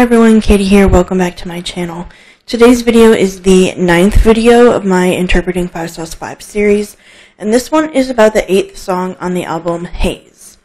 everyone, Katie here, welcome back to my channel. Today's video is the ninth video of my Interpreting 5SOS5 series, and this one is about the eighth song on the album, Haze.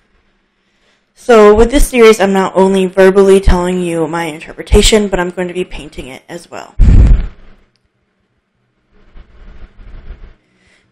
So with this series, I'm not only verbally telling you my interpretation, but I'm going to be painting it as well.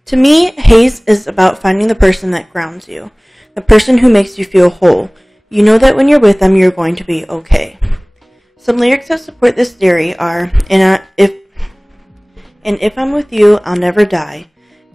To me, Haze is about finding the person that grounds you, the person who makes you feel whole. You know that when you're with them, you're going to be okay. Some lyrics that support this theory are, and if and if I'm with you, I'll never die.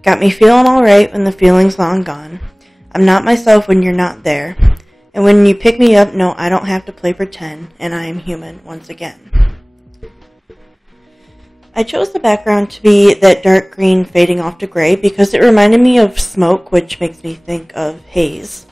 Got me feeling alright when the feeling's long gone. I'm not myself when you're not there. And when you pick me up, no, I don't have to play pretend, and I am human once again. I chose the background to be that dark green fading off to gray because it reminded me of smoke, which makes me think of haze.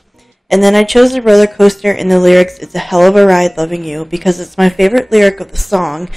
And then I chose the roller coaster in the lyrics, It's a hell of a ride loving you, because it's my favorite lyric of the song,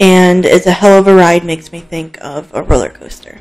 and It's a hell of a ride makes me think of a roller coaster.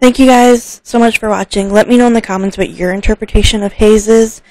Thank you guys so much for watching. Let me know in the comments what your interpretation of haze is.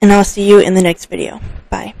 And I'll see you in the next video. Bye.